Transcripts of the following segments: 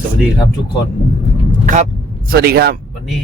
สวัสดีครับทุกคน ครับ สวัสดีครับ วันนี้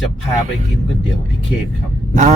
จะพาไปกินก๋วยเตี๋ยวพี่เค้กครับอ่า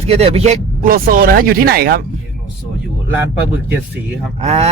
สเกตเดพี่เค้กโลโซนะฮะอยู่ที่ไหนครับ เค้กโลโซอยู่ร้านปลาบึกเจ็ดสีครับอ่า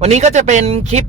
วันนี้ก็จะเป็นคลิป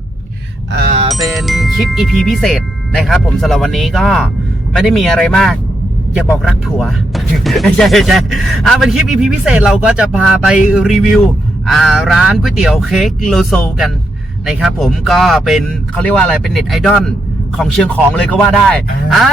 อ่าเป็นคลิป EP พิเศษนะครับ ผมสำหรับวันนี้ก็ไม่ได้มีอะไรมาก อยากบอกรักผัว ไม่ใช่ไม่ใช่อ่าเป็นคลิป EP พิเศษเราก็จะพาไปรีวิวอ่าร้านก๋วยเตี๋ยวเค้กโลโซกัน นะครับผมก็เป็นเขาเรียกว่าอะไรเป็นเน็ตไอดอลของเชียงของเลยก็ว่าได้ อ่า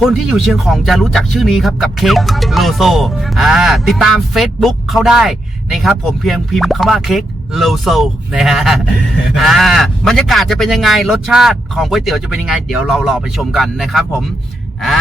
คนที่อยู่เชียงของจะรู้จักชื่อนี้ครับกับเค้กโลโซ อ่า ติดตาม Facebook เขาได้นะครับผมเพียงพิมพ์คำว่าเค้กโลโซนะฮะ อ่า บรรยากาศจะเป็นยังไง รสชาติของก๋วยเตี๋ยวจะเป็นยังไง เดี๋ยวเรารอไปชมกันนะครับผม อ่า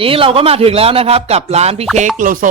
นี้เราก็มาถึงแล้วนะครับกับร้านพี่เค้กโลโซ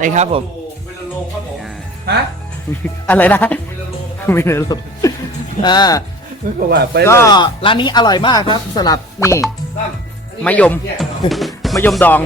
นะครับผมเวลาโลครับผมอ่าฮะอะไรนะเวลาโลครับไม่ได้ลงอ่าก็ว่าไปก็ร้านนี้อร่อยมากครับสำหรับนี่มะยมมะยมดอง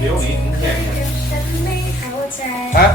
เดี๋ยวนี้แข่งครับ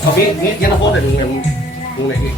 เอาพี่นี่ยันโคตรแต่ลุงเนี่ยลุ งไหนพี่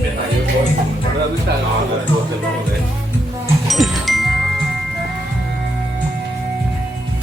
เป็นไหนยันโคตรเริ่มวิจารณ์เลยโดนจะลงเลย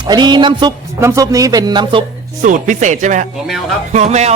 อันนี้น้ำซุปน้ำซุปนี้เป็นน้ำซุปสูตรพิเศษใช่ไหมฮะหัวแมวครับหัวแมว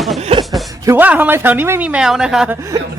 ถือว่าทำไมแถวนี้ไม่มีแมวนะคะ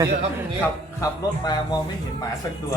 เยอะครับตรงนี้ขับขับรถมามองไม่เห็นหมาสักตัว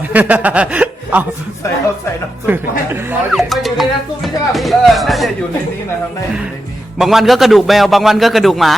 เอาใส่เขาใส่น้ำซุปมาเรียบร้อยดิมาอยู่ในน้ำซุปนี่ใช่ป่ะพี่เออน่าจะอยู่ในนี้นะครับน่าจะอยู่ในนี้บางวันก็กระดูกแมว บางวันก็กระดูกหมา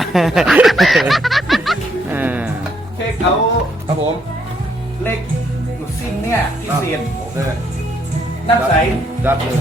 อ่า เค้กเอาครับผมเลขหลุดซิ่งเนี่ยพิเศษน้ำใสดับเลย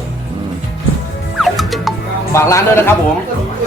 ฝากร้านด้วยนะครับผม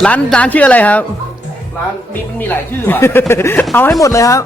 ร้านร้านชื่ออะไรครับ ร้านมีมีหลายชื่อว่ะ เอาให้หมดเลยครับ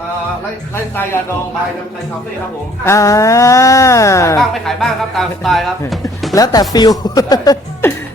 อ่าไล่ไล่สไตล์ยาดองบายน้ำใจคาเฟ่ครับผมอ่าขายบ้างไม่ขายบ้างครับตามสไตล์ครับ แล้วแต่ฟิล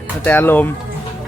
แล้วแต่อารมณ์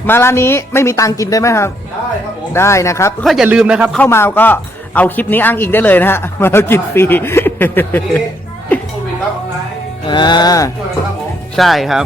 มาร้านนี้ไม่มีตังค์กินได้ไหมครับ ได้ครับผม ได้นะครับ ก็อย่าลืมนะครับเข้ามาก็ เอาคลิปนี้อ้างอิงได้เลยนะฮะ มากินฟรีนี่โควิดครับอ่าช่วยกันครับผมใช่ครับ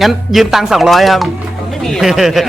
งั้นยืมตังค์สองร้อยครับ ไม่มีครับเนี่ย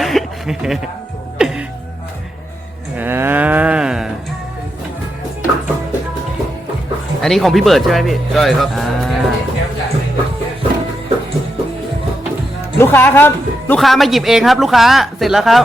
อ่าอันนี้ของพี่เบิร์ดใช่ไหมพี่ ใช่ครับ อ่า ลูกค้าครับ ลูกค้ามาหยิบเองครับ ลูกค้า เสร็จแล้วครับ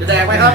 จะแดงไหมครับ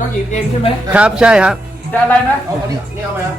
ต้องหยิบเองใช่ไหมครับใช่ครับ จะอะไรนะเอาอันนี้นี่เอาไปครับ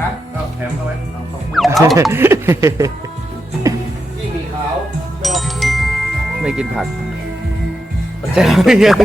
ฮะเอาแถมเอาไว้เอาขอบคุณเอาที่มีขาวไม่กินผักใช่ไม่กิน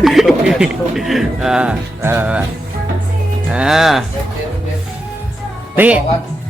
อ่าอ่าอ่านี่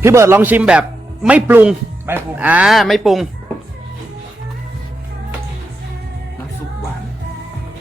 พี่เบิร์ดลองชิมแบบไม่ปรุงไม่ปรุงอ่าไม่ปรุง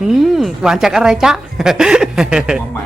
อืมหวานจากอะไรจ๊ะ หัวหมา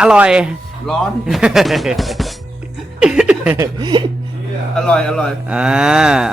อร่อย ร้อน อร่อย อร่อย อ่า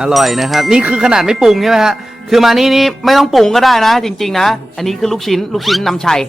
อร่อยนะครับ นี่คือขนาดไม่ปรุงใช่ไหมฮะ คือมานี่นี่ไม่ต้องปรุงก็ได้นะ จริง ๆ นะ อันนี้คือลูกชิ้น ลูกชิ้นนำชัย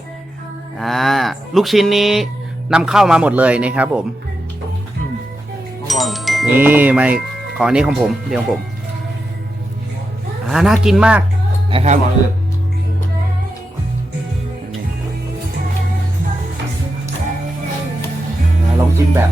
อ่า ลูกชิ้นนี้ นำเข้ามาหมดเลยนะครับผมอร่อยนี่ไม่ขออันนี้ของผมเดี๋ยวของผมอ่าน่ากินมากนะครับอร่อยเลยนี่อ่าลองชิมแบบ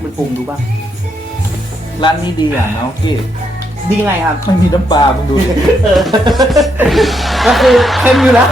ไม่ปรุงดูบ้าง ร้านนี้ดีอะน้องพี่ดีไงครับ ไม่มีน้ำปลามึงดูดิเออก็คือเค็มอยู่แล้ว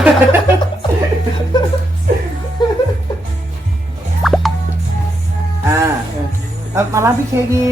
เอ่อมาร้านพี่เค้กนี่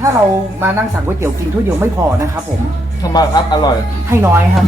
ถ้าเรามานั่งสั่งก๋วยเตี๋ยวกินถ้วยเดียวไม่พอนะครับผมทำไมครับอร่อย ให้น้อยครับ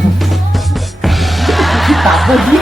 คิดตัดเลยพี่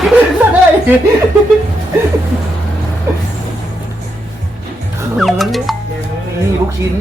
เลยเขินนี่ลูกชิ้น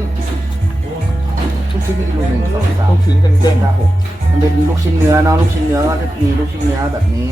ลูกชิ้นมีลูกหนึ่งสองสามลูกชิ้นเด้งๆครับผมมันเป็นลูกชิ้นเนื้อเนาะลูกชิ้นเนื้อก็จะมีลูกชิ้นเนื้อแบบนี้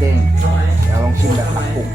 เด้งๆเดี๋ยวลองชิมแบบตักกุ้ง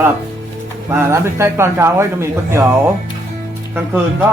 ำหรับมาร้านเป็นใกล้ตอนเช้าก็จะมีก๋วยเตี๋ยวกลางคืนก็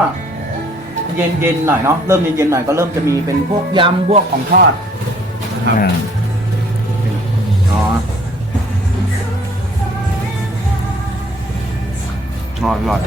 เย็นๆหน่อยเนาะเริ่มเย็นๆหน่อยก็เริ่มจะมีเป็นพวกยำพวกของทอดอ๋ออร่อย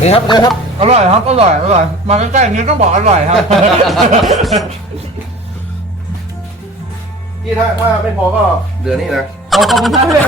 นี่ครับนี่ครับ อร่อยครับ อร่อย อร่อย มาใกล้ๆอย่างนี้ต้องบอกอร่อยครับ ที่ถ้าถ้าไม่พอก็เหลือนี่นะขอบคุณมากเลย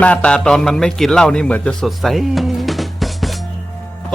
หน้าตาตอนมันไม่กินเหล้านี่เหมือนจะสดใส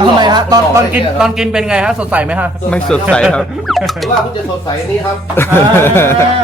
ทำไมฮะตอนตอนกินตอนกินเป็นไงฮะสดใสไหมฮะ ไม่สดใสครับ หรือว่าคุณจะสดใสนี่ครับ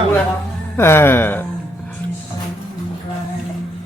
ดูนะครับ เออ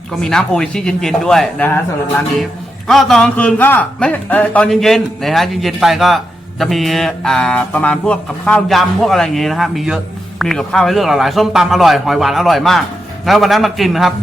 ก็มีน้ำโออิชิเย็นๆด้วยนะฮะสำหรับร้านนี้ ก็ตอนกลางคืนก็ไม่เออตอนเย็นๆนะฮะเย็นๆไปก็จะมีอ่าประมาณพวกกับข้าวยำพวกอะไรอย่างงี้นะฮะมีเยอะ มีกับข้าวให้เลือกหลายๆส้มตำอร่อยหอยหวานอร่อยมากนะวันนั้นมากินนะครับ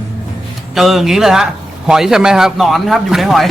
เจออย่างนี้เลยฮะหอยใช่ไหมครับ หนอนครับอยู่ในหอย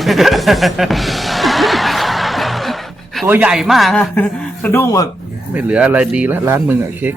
ตัวใหญ่มากฮะสะดุ้งหมดไม่เหลืออะไรดีแล้วร้านมึงอะเค้ก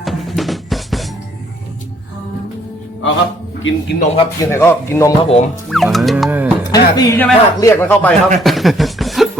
เอาครับ กินกินนมครับ กินแต่ก็กินนมครับผมเอออันนี้ฟรีใช่ไหมครับ เรียกมันเข้าไปครับ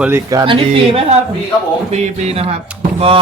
บริการอันนี้ดีฟรีไหมครับฟรีครับผมฟรีฟรีนะครับ ก็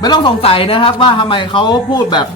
ไม่ต้องสงสัยนะครับ ว่าทำไมเขาพูดแบบ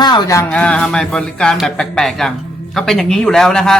ห้าวๆจังอ่าทำไมบริการแบบแปลกๆจัง ก็เป็นอย่างนี้อยู่แล้วนะฮะ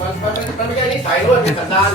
มันมันมันไม่ใช่นิสัยด้วยเป็นสันดาน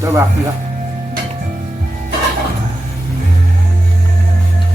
ได้แบบนี้ครับ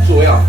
สวยเหรออื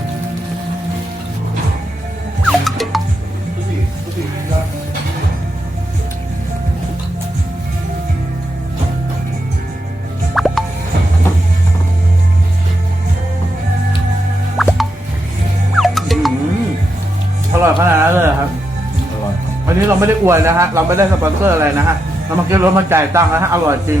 นี้เราไม่ได้อวยนะฮะ เราไม่ได้สปอนเซอร์อะไรนะฮะเรามากินรถมาจ่ายตังค์นะฮะ อร่อยจริง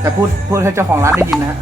แต่พูดพูดให้เจ้าของร้านได้ยินนะฮะ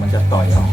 มันจะต่อยเอา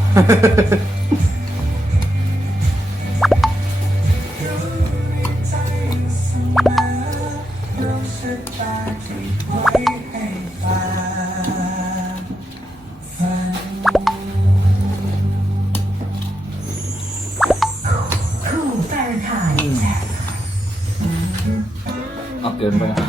กินไปนะ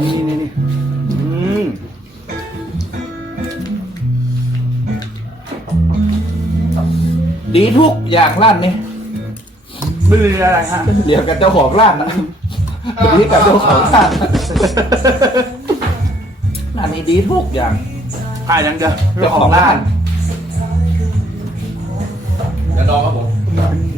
นี่นี่นี่อืมดีทุกอย่างร้านนี้ไม่มีอะไรฮะเรียกกับเจ้าของร้านนะเรียกกับเจ้าของร้านร้านนี้ดีทุกอย่างขายอย่างเดียวเจ้าของร้าน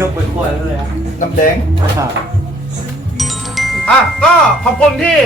ยกเป็นกล้วยเลยอะน้ำแดงอะก็ขอบคุณที่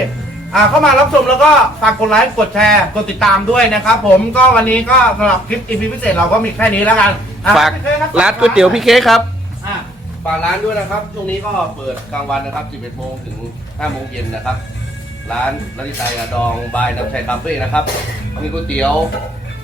อ่าเข้ามารับชมแล้วก็ฝากกดไลค์กดแชร์กดติดตามด้วยนะครับ ผมก็วันนี้ก็สำหรับคลิปอีพีพิเศษเราก็มีแค่นี้แล้วกันอะฝากพี่ค้คบร้านก๋วยเตี๋ยวพี่เค้กครับ อะฝากร้านด้วยนะครับ ช่วงนี้ก็เปิดกลางวันนะครับ 11โมงถึง5โมงเย็นนะครับ ร้านลลิตายาดองบายน้ำชัยคาเฟ่นะครับ มีก๋วยเตี๋ยว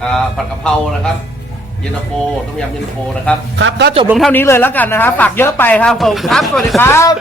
อ่าผัดกะเพรานะครับ เย็นตาโฟต้มยำเย็นตาโฟนะครับ ครับก็จบลงเท่านี้เลยแล้วกันนะครับฝากเยอะไปครับผมครับสวัสดีครับ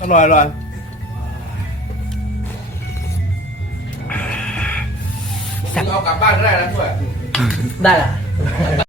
อร่อยอร่อยเอากลับบ้านก็ได้นะช่วย ได้ละ